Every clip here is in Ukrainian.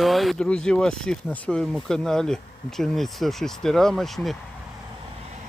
Вітаю, друзі, вас всіх на своєму каналі Бджільництво шестирамочних.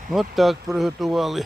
От так приготували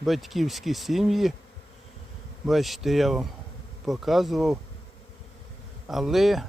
батьківські сім'ї. Бачите, я вам показував. Але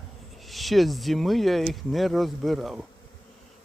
ще з зими я їх не розбирав.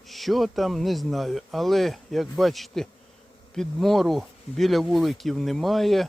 Що там, не знаю. Але, як бачите, підмору біля вуликів немає.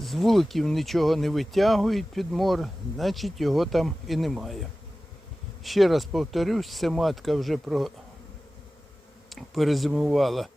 З вуликів нічого не витягують під мор, значить його там і немає. Ще раз повторюсь, ця матка вже про... перезимувала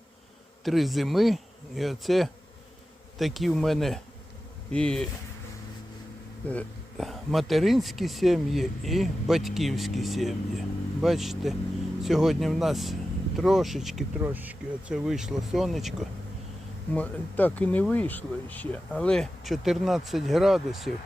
три зими. І оце такі в мене і е, материнські сім'ї, і батьківські сім'ї. Бачите, сьогодні в нас трошечки, трошечки оце вийшло сонечко. Так і не вийшло ще, але 14 градусів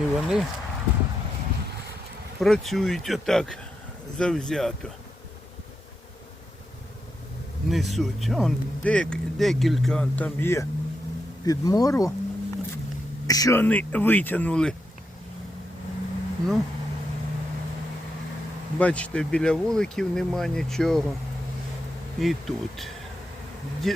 і вони працюють отак завзято. Несуть. Он дек- декілька он там є підмору, що вони витягнули. Ну, бачите, біля вуликів нема нічого. І тут.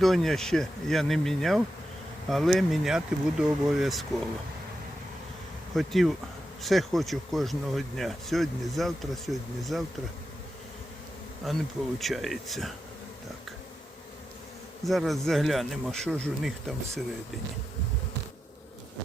Доня ще я не міняв, але міняти буду обов'язково. Хотів, все хочу кожного дня. Сьогодні, завтра, сьогодні, завтра. А не виходить. Так. Зараз заглянемо, що ж у них там всередині.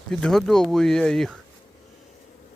Підгодовую я їх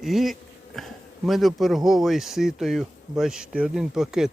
і медоперговою ситою. Бачите, один пакет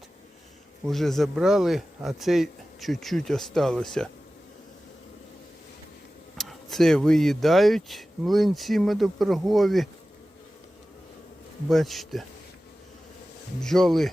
вже забрали, а цей чуть-чуть осталося. Це виїдають млинці медопергові. Бачите, бджоли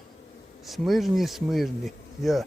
смирні, смирні. Я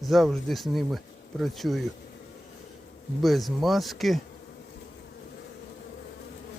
завжди з ними працюю без маски.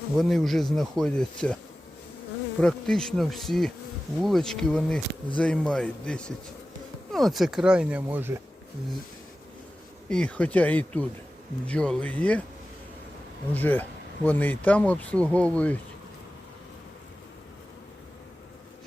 Вони вже знаходяться практично всі вулички вони займають 10. Ну, це крайня може. І хоча і тут бджоли є, вже вони і там обслуговують.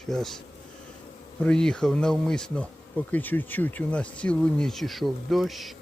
Зараз приїхав навмисно, поки чуть-чуть у нас цілу ніч ішов дощ.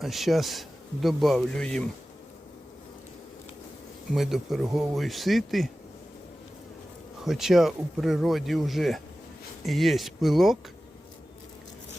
А зараз добавлю їм медопергової сити. Хоча у природі вже є пилок,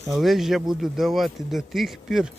але ж я буду давати до тих пір,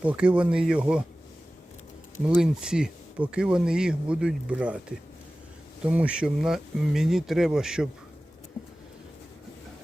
поки вони його млинці, поки вони їх будуть брати. Тому що мені треба, щоб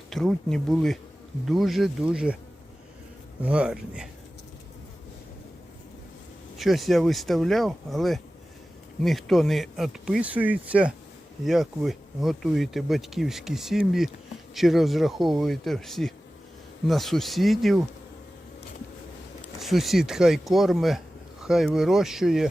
трутні були дуже-дуже гарні. Щось я виставляв, але ніхто не відписується, як ви готуєте батьківські сім'ї, чи розраховуєте всі на сусідів. Сусід хай корме, хай вирощує,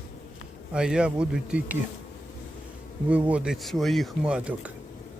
а я буду тільки виводити своїх маток.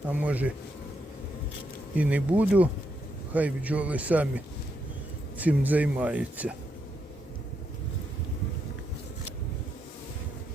А може і не буду, хай бджоли самі цим займаються.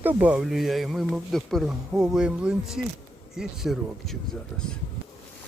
Добавлю я їм до пергової млинці і сиропчик зараз.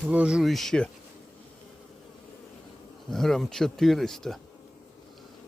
Вложу ще грам 400,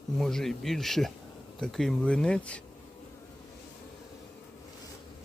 може і більше, такий млинець.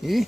І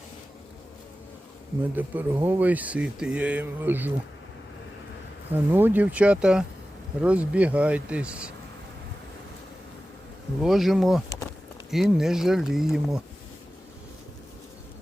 медоперговий сити я їм вложу. А ну, дівчата, розбігайтесь. Ложимо і не жаліємо.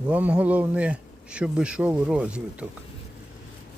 Вам головне, щоб йшов розвиток.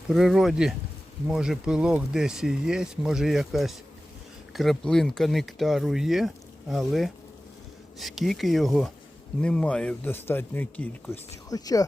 В природі може пилок десь і є, може якась краплинка нектару є, але скільки його немає в достатньої кількості. Хоча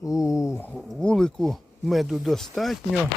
у вулику меду достатньо.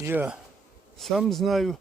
Я сам знаю,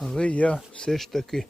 але я все ж таки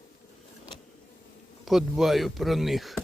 подбаю про них,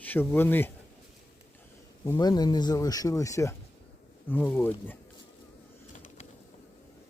щоб вони у мене не залишилися голодні.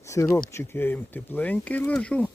Сиропчик я їм тепленький ложу.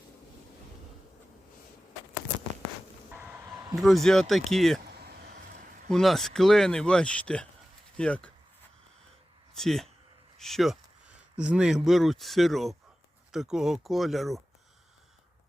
Друзі, такі у нас клени, бачите, як ці, що з них беруть сироп такого кольору.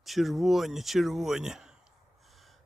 Червоні, червоні.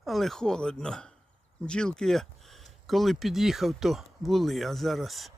Але холодно. Бджілки я коли під'їхав, то були, а зараз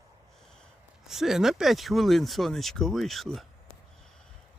все, на 5 хвилин сонечко вийшло.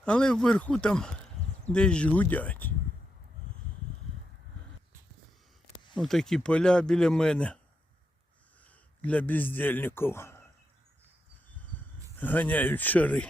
Але вверху там десь гудять. Отакі поля біля мене для бездельників. Ганяють шари.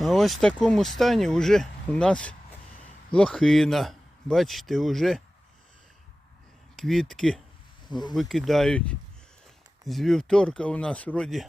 А ось в такому стані вже у нас лохина. Бачите, вже квітки викидають. З вівторка у нас вроді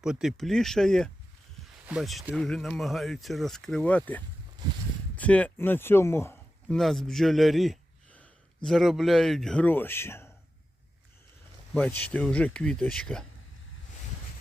потеплішає. Бачите, вже намагаються розкривати. Це на цьому у нас бджолярі заробляють гроші. Бачите, вже квіточка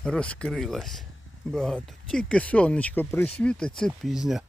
розкрилась багато. Тільки сонечко присвітить, це пізня.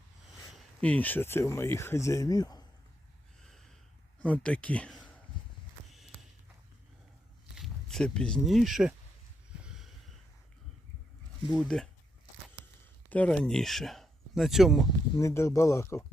Інше це в моїх хазяївів. От такі. Це пізніше буде. Та раніше. На цьому не добалакав.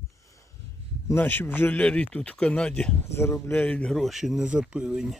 Наші бджолярі тут в Канаді заробляють гроші на запиленні.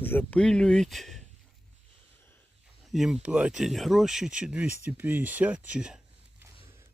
Запилюють. Їм платять гроші чи 250, чи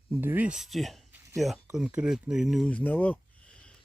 200. Я конкретно і не узнавав.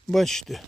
Бачите,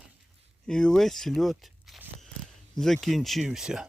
і весь льот закінчився.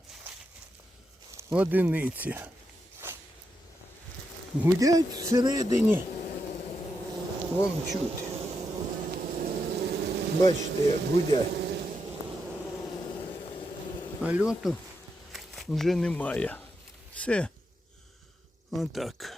Одиниці. Гудять всередині. Вам чути. Бачите, як гудять. А льоту вже немає. Все. Отак.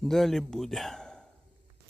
Далі буде.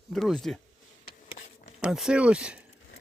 Друзі, а це ось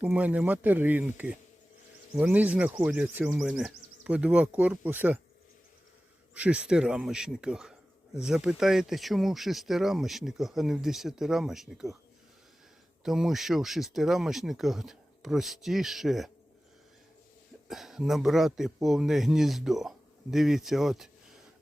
у мене материнки. Вони знаходяться у мене по два корпуса в шестирамочниках. Запитаєте, чому в шестирамочниках, а не в десятирамочниках? Тому що в шестирамочниках простіше набрати повне гніздо. Дивіться, от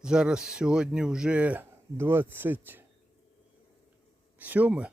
зараз сьогодні вже 27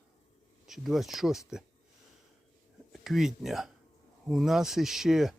чи 26 квітня. У нас іще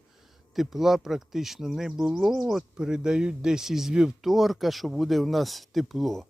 тепла практично не було. От передають десь із вівторка, що буде у нас тепло.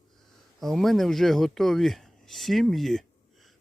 А у мене вже готові сім'ї,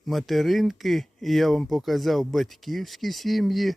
материнки, і я вам показав батьківські сім'ї.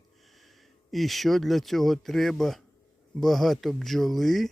І що для цього треба? Багато бджоли.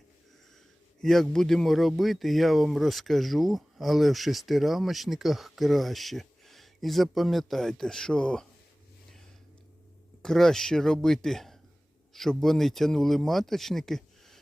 Як будемо робити, я вам розкажу, але в шестирамочниках краще. І запам'ятайте, що краще робити, щоб вони тягнули маточники,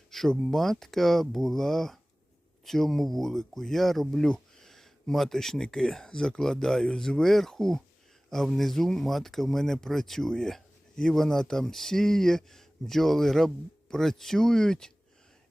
щоб матка була в цьому вулику. Я роблю маточники, закладаю зверху, а внизу матка в мене працює. І вона там сіє, бджоли працюють,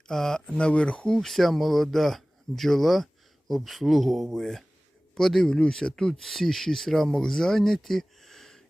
а наверху вся молода бджола обслуговує. Подивлюся, тут всі шість рамок зайняті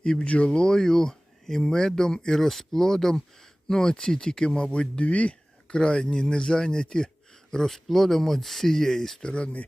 і бджолою, і медом, і розплодом. Ну, оці тільки, мабуть, дві крайні не зайняті розплодом от з цієї сторони,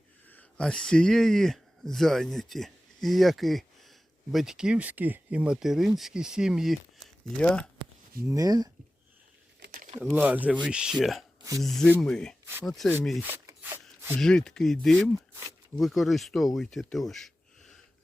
а з цієї зайняті. І як і батьківські, і материнські сім'ї я не лазив іще з зими. Оце мій жидкий дим. Використовуйте теж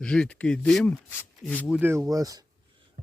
жидкий дим і буде у вас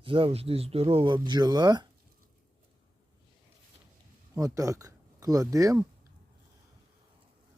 завжди здорова бджола. Отак кладемо.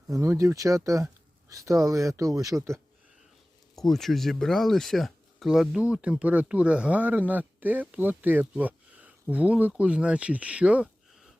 Ну, дівчата, встали, а то ви що-то кучу зібралися. Кладу, температура гарна, тепло-тепло. Вулику, значить, що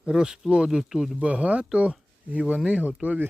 розплоду тут багато і вони готові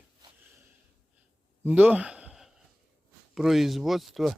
до производства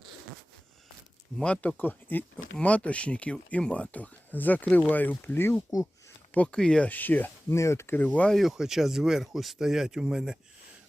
маток і маточників і маток. Закриваю плівку, поки я ще не відкриваю, хоча зверху стоять у мене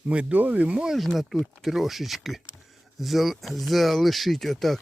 медові, можна тут трошечки залишити отак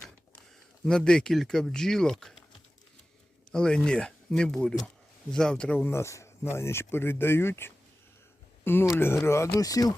на декілька бджілок. Але ні, не буду. Завтра у нас на ніч передають 0 градусів.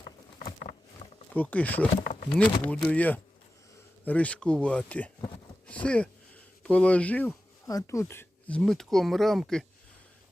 Поки що не буду я рискувати. Все положив, а тут з митком рамки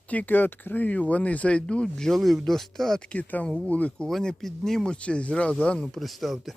тільки відкрию, вони зайдуть, бджоли в достатки там в вулику, вони піднімуться і зразу, а ну представте,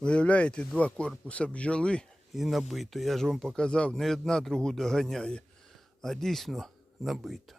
виявляєте, два корпуса бджоли і набито. Я ж вам показав, не одна другу доганяє, а дійсно набито.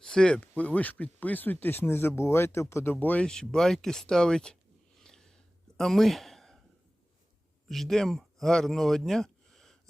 Все, ви ж підписуйтесь, не забувайте вподобаєш, байки ставить. А ми ждемо гарного дня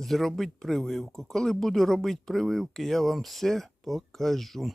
зробити прививку. Коли буду робити прививки, я вам все покажу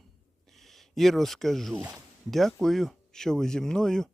і розкажу. Дякую, що ви зі мною.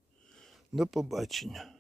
До побачення.